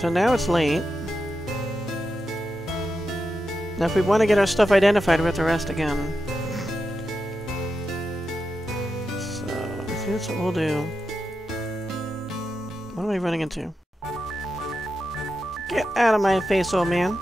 so now it's late. Now if we want to get our stuff identified, we have to rest again. So, that's what we'll do. What am I running into? Get out of my face, old man.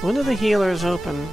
When do the healers open?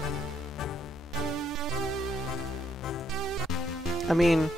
I mean,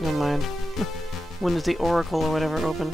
never mind. when does the Oracle or whatever open?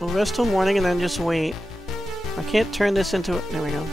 We'll rest till morning and then just wait. I can't turn this into it. There we go.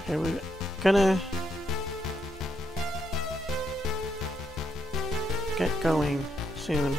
Okay, we're gonna get going soon.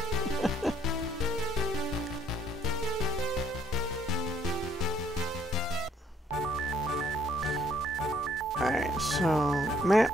Alright, so map.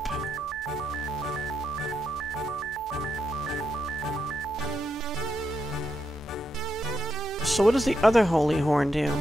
So what does the other holy horn do?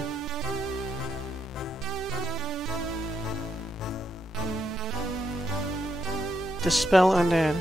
Dispel undead.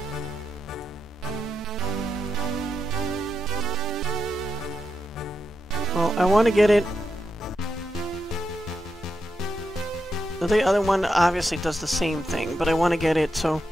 Well, I want to get it. The other one obviously does the same thing, but I want to get it so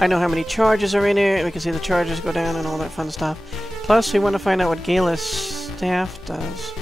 I know how many charges are in it, we can see the charges go down and all that fun stuff. Plus, we want to find out what Galus staff does.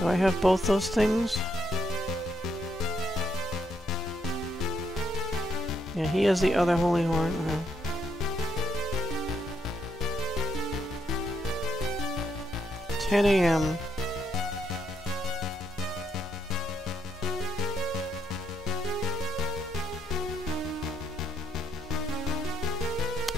Do I have both those things? He has the other holy horn. Okay. Ten AM.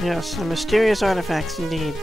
Yes, the mysterious artifacts indeed.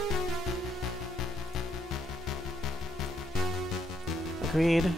Agreed.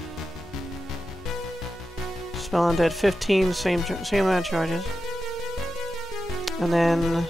Spell undead 15, same same amount of charges. And then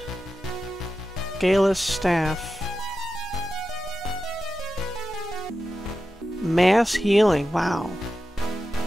Galus staff. Mass healing. Wow.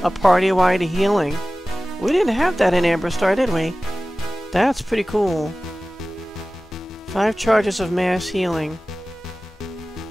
A party-wide healing. We didn't have that in Amberstar, did we? That's pretty cool. Five charges of mass healing.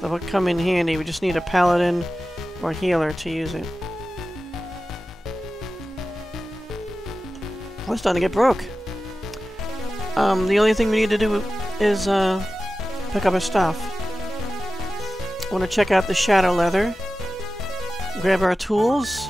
That would come in handy. We just need a paladin or healer to use it. It's starting to get broke. Um, the only thing we need to do is uh, pick up our stuff. Want to check out the shadow leather. Grab our tools.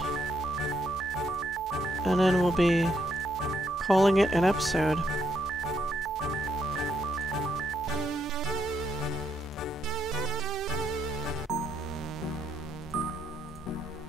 And then we'll be calling it an episode.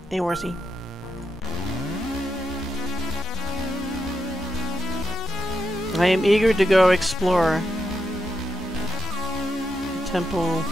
Hey, Horsey. I am eager to go explore the Temple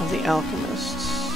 of the Alchemists.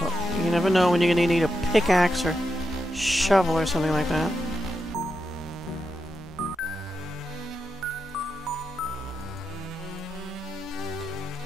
But you never know when you're going to need a pickaxe or shovel or something like that.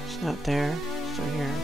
It's not there. It's still here.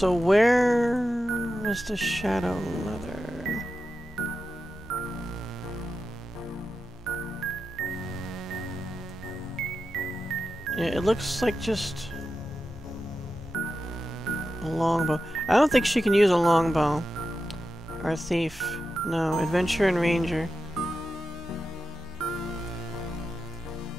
So where is the shadow leather? Yeah, it looks like just a longbow. I don't think she can use a longbow. Or a thief. No, adventure and ranger.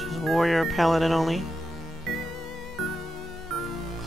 She's warrior, paladin only.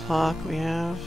Clock we have.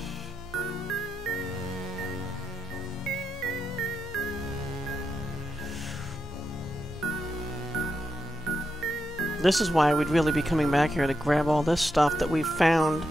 This is why we'd really be coming back here to grab all this stuff that we've found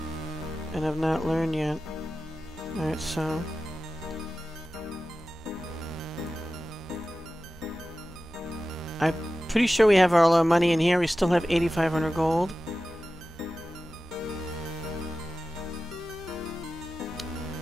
and have not learned yet. Alright, so... I'm pretty sure we have all our money in here. We still have 8,500 gold.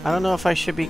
I don't know if I should be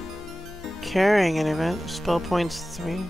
carrying any of it. Spell points 3.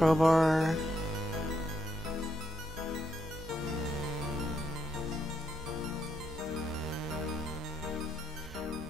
Crowbar.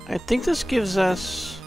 I think this gives us...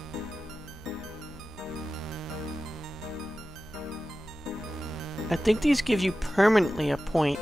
I think these give you permanently a point.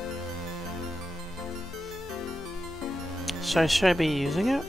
So should I be using it?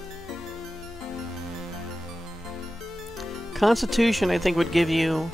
Constitution, I think, would give you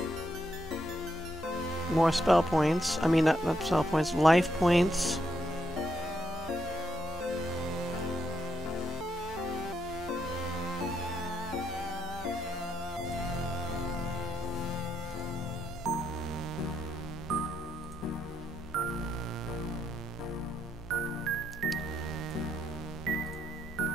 more spell points. I mean, not, not spell points, life points.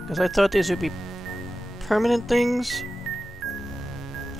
Because I thought these would be permanent things.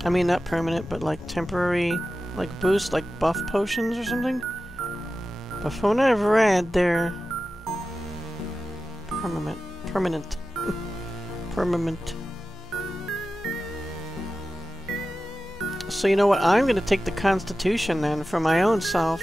I mean, not permanent, but like temporary, like boost, like buff potions or something. But from what I've read, they're permanent. Permanent. permanent. So you know what? I'm going to take the Constitution then for my own self.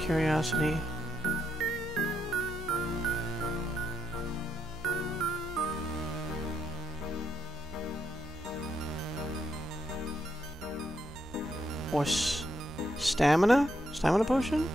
Curiosity. Stamina? Stamina potion?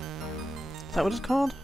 Is that what it's called?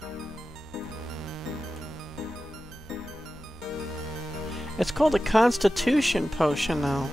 It's called a Constitution Potion, though.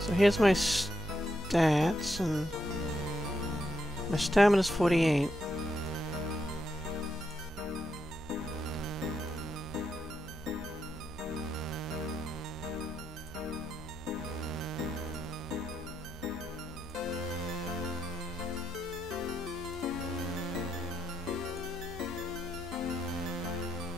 So here's my stats, and my stamina's 48.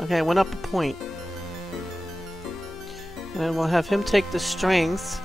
Okay, I went up a point. And then we'll have him take the strength,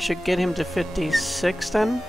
which should get him to 56 then.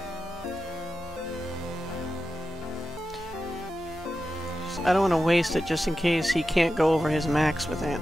I don't want to waste it just in case he can't go over his max with it.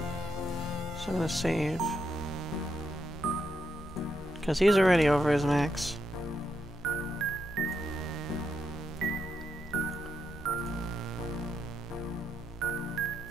So I'm going to save. Because he's already over his max.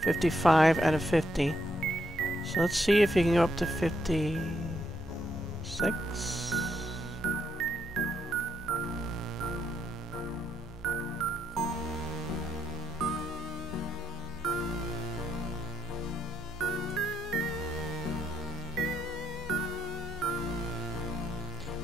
Fifty-five out of fifty. So let's see if he can go up to fifty-six.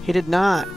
He did not.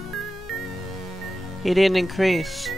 He didn't increase.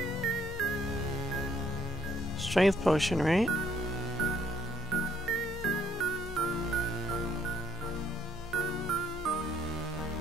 Strength potion, right?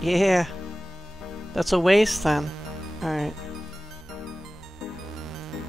Yeah. That's a waste then. Alright.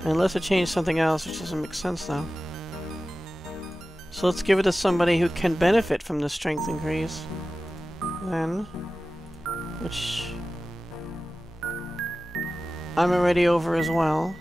Unless it changed something else, which doesn't make sense though. So let's give it to somebody who can benefit from the strength increase. Then. Which... I'm already over as well.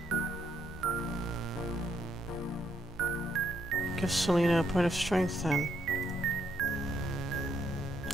Give Selena a point of strength then.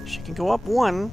She can go up one.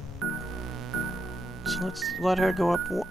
So let's let her go up one.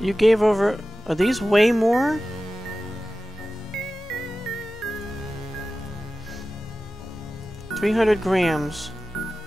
You gave over... Are these way more? Three hundred grams.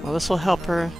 well, this will help her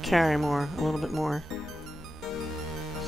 carry more, a little bit more.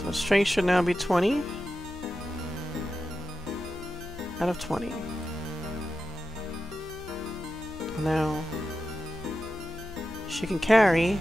So strength should now be 20. Out of 20. Now, she can carry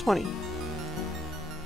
20. You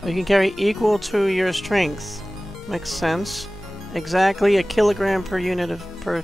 can carry equal to your strength. Makes sense. Exactly a kilogram per unit of per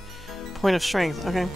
point of strength. Okay.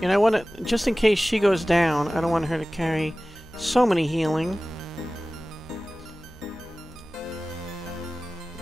And I want to, just in case she goes down, I don't want her to carry so many healing.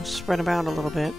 Spread out a little bit.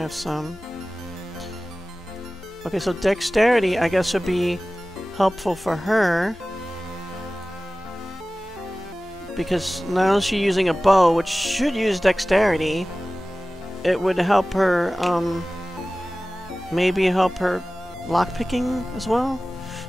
Have some. Okay, so dexterity, I guess, would be helpful for her. Because now she's using a bow, which should use dexterity. It would help her, um, maybe help her lockpicking as well.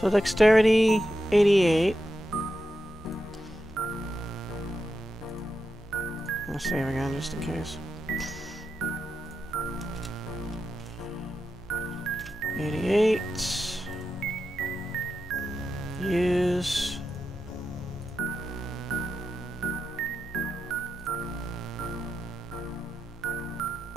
So dexterity, 88. I'll save again just in case. 88. Use.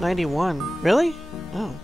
Ninety-one. Really? Oh.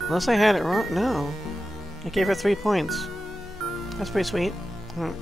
Unless I had it wrong. No. I gave her three points. That's pretty sweet. Hmm.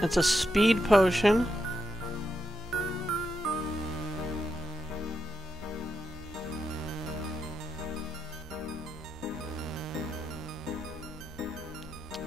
It's a speed potion.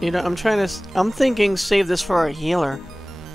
You know, I'm trying to... I'm thinking save this for our healer.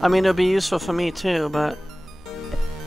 I mean, it'll be useful for me too, but...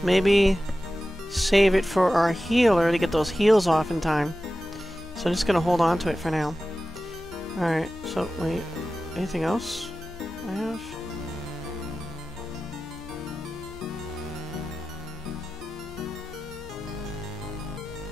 Maybe save it for our healer to get those heals off in time. So I'm just gonna hold on to it for now. Alright, so wait. Anything else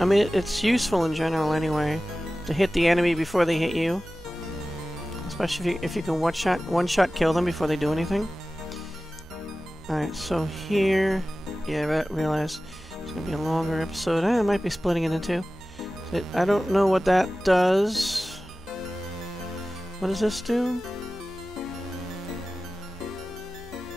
I mean, it's useful in general anyway, to hit the enemy before they hit you. Especially if you, if you can one-shot one shot kill them before they do anything. Alright, so here... Yeah, I realize it's going to be a longer episode. Eh, I might be splitting it into two. I don't know what that does. What does this do?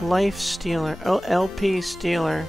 Life Stealer. Oh, LP Stealer.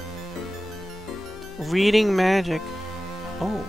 Reading magic. Oh.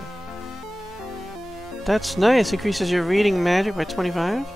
That's nice. Increases your reading magic by 25.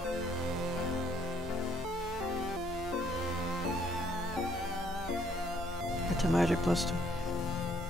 That's a magic plus two.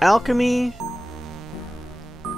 Alchemy,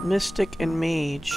Mystic, and Mage.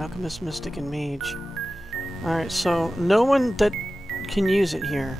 Alchemist, Mystic, and Mage. Alright, so no one that can use it here.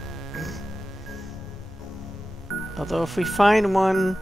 Although if we find one,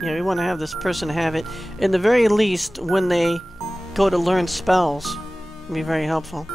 you know, we want to have this person have it. In the very least, when they go to learn spells, it'll be very helpful.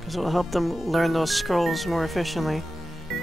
Because it will help them learn those scrolls more efficiently.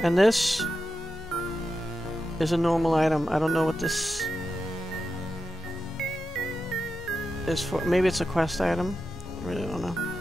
And this is a normal item. I don't know what this is for. Maybe it's a quest item. I really don't know.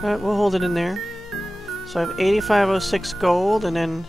But we'll hold it in there. So I have 8506 gold, and then...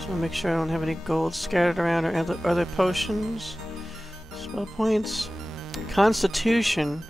So I'll make sure I don't have any gold scattered around or other, other potions. Spell points. Constitution.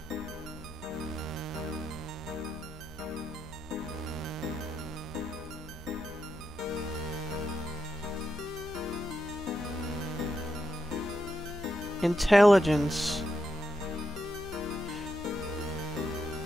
Intelligence.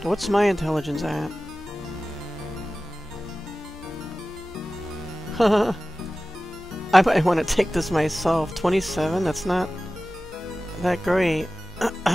What's my intelligence at? I might want to take this myself. 27? That's not that great.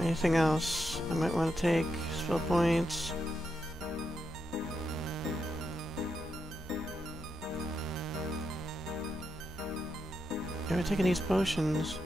Anything else I might want to take? Spell points. Are we taking these potions?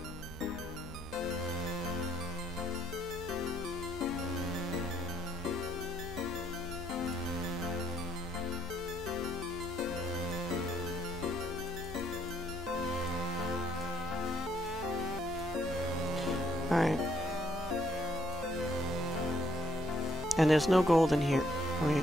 There's no gold in here. Oh, Wait.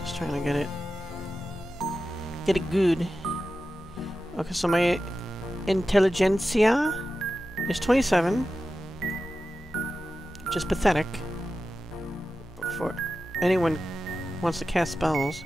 Just trying to get it... Get it good. Okay, so my intelligentsia is 27. Which is pathetic. For anyone wants to cast spells.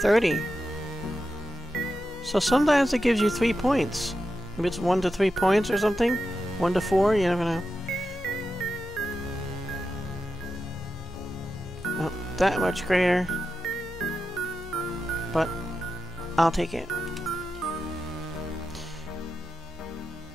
Thirty. So sometimes it gives you three points. Maybe it's one to three points or something? One to four, you never know. Not that much greater. But I'll take it.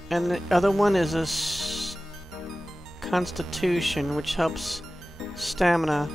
And the other one is a Constitution, which helps stamina.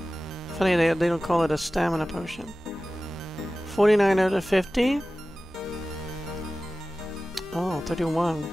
Funny they, they don't call it a stamina potion. 49 out of 50. Oh, 31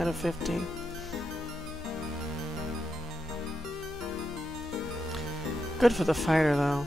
out of 50. Good for the fighter, though.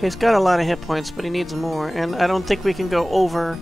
He's got a lot of hit points, but he needs more, and I don't think we can go over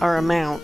our amount.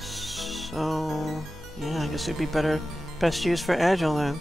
So, yeah, I guess it'd be better, best used for Egil then.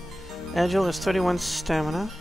Egil is 31 stamina.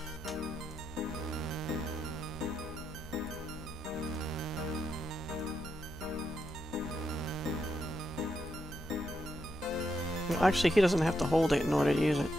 Actually, he doesn't have to hold it in order to use it.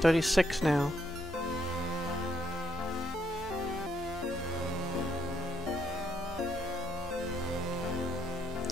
Thirty-six now.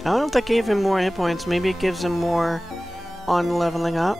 I don't know if that gave him more hit points. Maybe it gives him more on leveling up.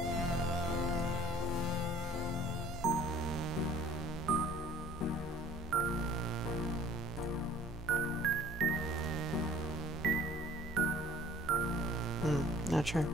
Not sure.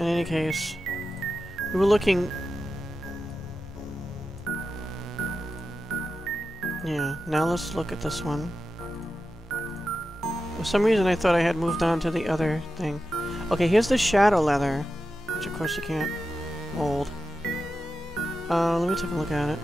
In any case, we were looking... Yeah, now let's look at this one. For some reason I thought I had moved on to the other thing. Okay, here's the shadow leather, which of course you can't mold. Uh, let me take a look at it.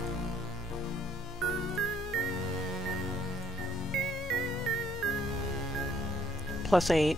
Plus 8.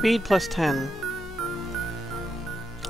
Speed plus 10.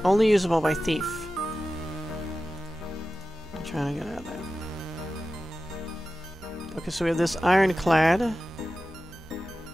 Only usable by Thief. I'm trying to get out of there. Okay, so we have this Ironclad.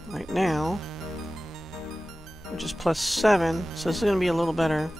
Right now. Which is plus 7, so this is going to be a little better.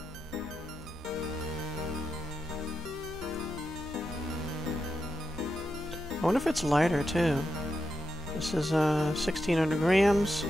I wonder if it's lighter, too. This is uh, 1600 grams.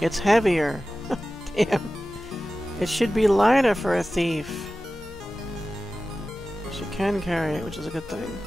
It's heavier. Damn. It should be lighter for a thief. She can carry it, which is a good thing.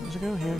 Where's it go here?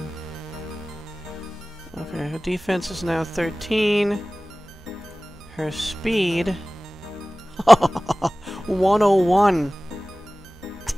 Okay, her defense is now 13. Her speed... 101!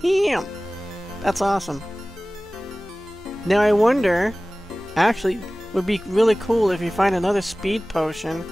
Damn! That's awesome. Now I wonder Actually, would be really cool if you find another speed potion.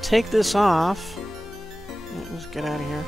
Take this off. Let's get out of here.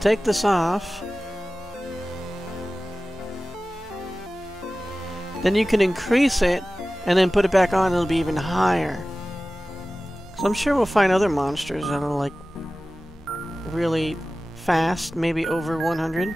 Take this off. Then you can increase it, and then put it back on, it'll be even higher. So I'm sure we'll find other monsters that are like really fast, maybe over 100.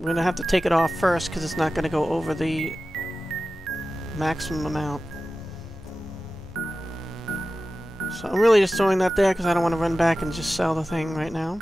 We're going to have to take it off first because it's not going to go over the maximum amount. So I'm really just throwing that there because I don't want to run back and just sell the thing right now.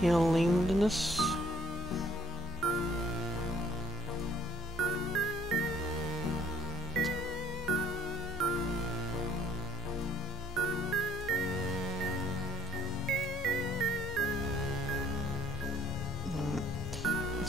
Healingness.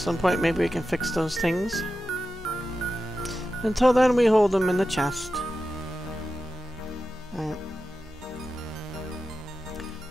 Some point maybe we can fix those things. Until then we hold them in the chest. Alright.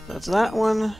That's that one.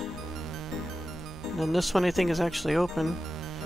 And then this one I think is actually open.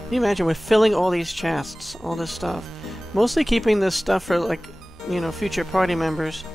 Can you imagine, we're filling all these chests, all this stuff. Mostly keeping this stuff for, like, you know, future party members.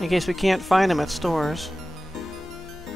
In case we can't find them at stores.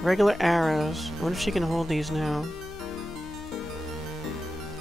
Regular arrows. I wonder if she can hold these now.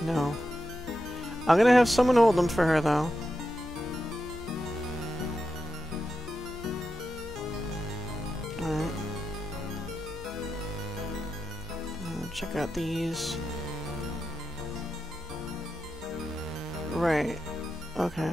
No. I'm gonna have someone hold them for her, though. Alright. Uh, check out these. Right. Okay.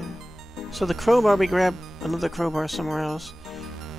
So the crowbar, we grab another crowbar somewhere else.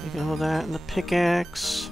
You can hold that, and the pickaxe.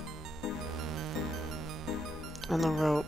And the rope.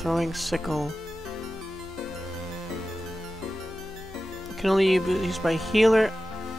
Throwing sickle. Can only be used by healer,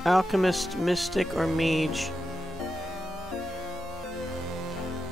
alchemist, mystic, or mage.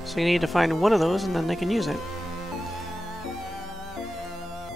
So you need to find one of those and then they can use it.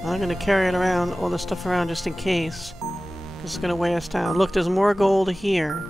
I'm gonna carry it around, all the stuff around just in case. Because it's gonna weigh us down. Look, there's more gold here.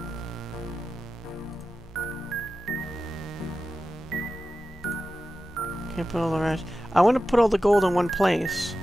Put all the rest. I want to put all the gold in one place.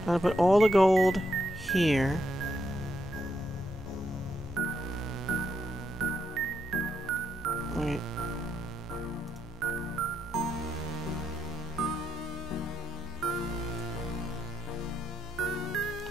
I'm gonna put all the gold here. Wait.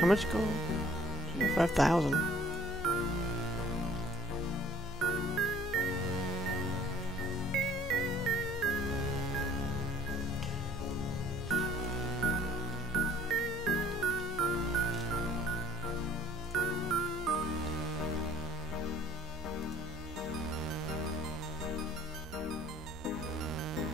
How much gold? 5,000.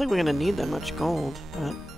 Think we're gonna need that much gold, but...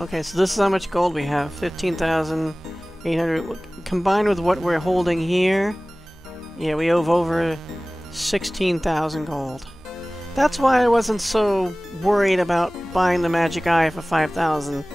Okay, so this is how much gold we have. 15,800. Combined with what we're holding here, yeah, we have over 16,000 gold. That's why I wasn't so worried about buying the magic eye for 5,000.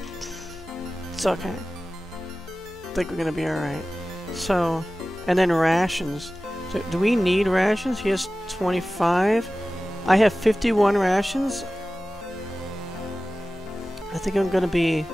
It's okay. I think we're gonna be alright. So, and then rations. So, do we need rations? He has 25. I have 51 rations. I think I'm gonna be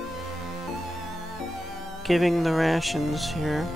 giving the rations here.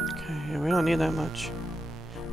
Okay, we don't need that much.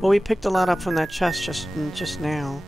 Well, we picked a lot up from that chest just just now.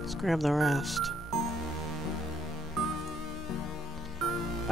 Let's grab the rest.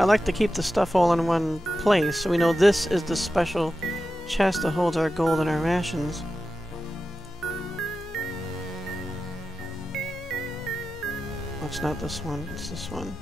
I like to keep the stuff all in one place, so we know this is the special chest that holds our gold and our rations. It's not this one, it's this one.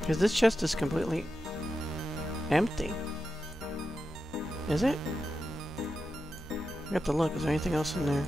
Because this chest is completely empty. Is it? I have to look, is there anything else in there?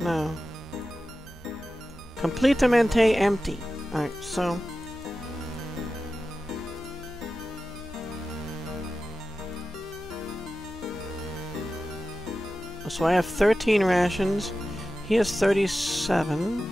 No. Completamente empty. Alright, so... So I have 13 rations. He has 37.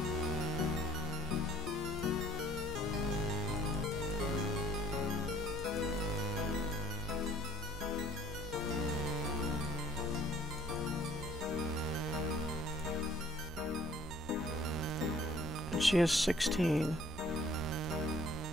She has 16.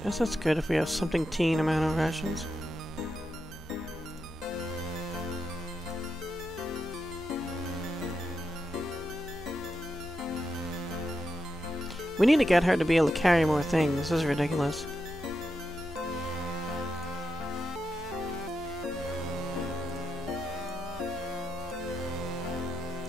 Guess that's good if we have something teen amount of rations. We need to get her to be able to carry more things. This is ridiculous.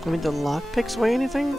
I mean, the lockpicks weigh anything?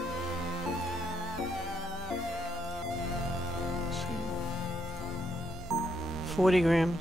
40 grams.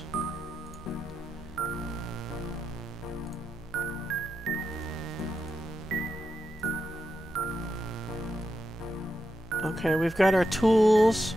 Okay, we've got our tools.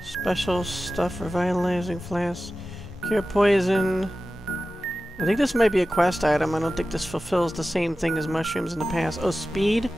Special stuff, revitalizing flask. Cure poison. I think this might be a quest item. I don't think this fulfills the same thing as mushrooms in the past. Oh, speed?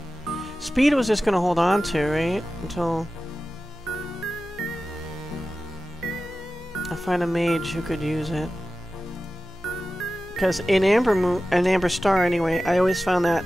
Speed was just going to hold on to, right? Until... find a mage who could use it. Because in Ambermoon, an Amberstar anyway, I always found that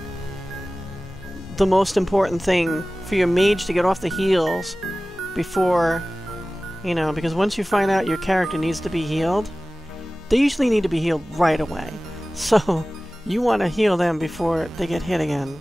the most important thing for your mage to get off the heals before, you know, because once you find out your character needs to be healed, they usually need to be healed right away. So, you want to heal them before they get hit again.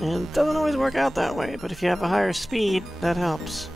And it doesn't always work out that way, but if you have a higher speed, that helps.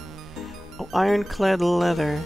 Oh, ironclad leather.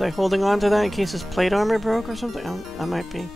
Was I holding on to that in case his plate armor broke or something? I, I might be.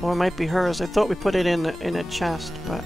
Or it might be hers. I thought we put it in in a chest, but...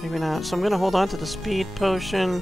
Maybe not. So I'm gonna hold on to the speed potion.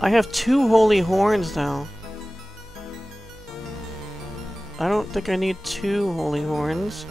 I have two holy horns now. I don't think I need two holy horns.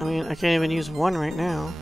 I mean, I can't even use one right now.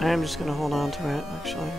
I am just gonna hold on to it, actually.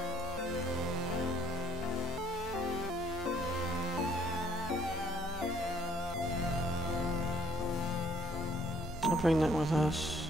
I'll bring that with us.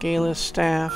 Gala's staff.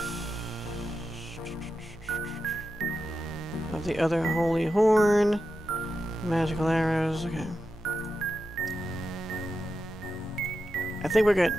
Of the other holy horn. Magical arrows, okay. I think we're good.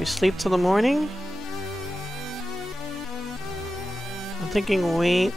We sleep till the morning? I'm thinking wait.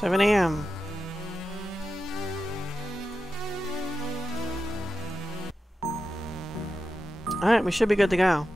Seven AM. Alright, we should be good to go.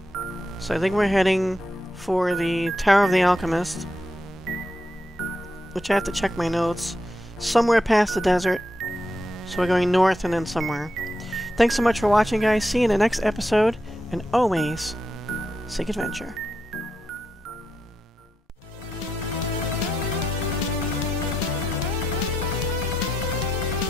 So I think we're heading for the Tower of the Alchemist. Which I have to check my notes. Somewhere past the desert. So we're going north and then somewhere. Thanks so much for watching, guys. See you in the next episode. And always, seek adventure.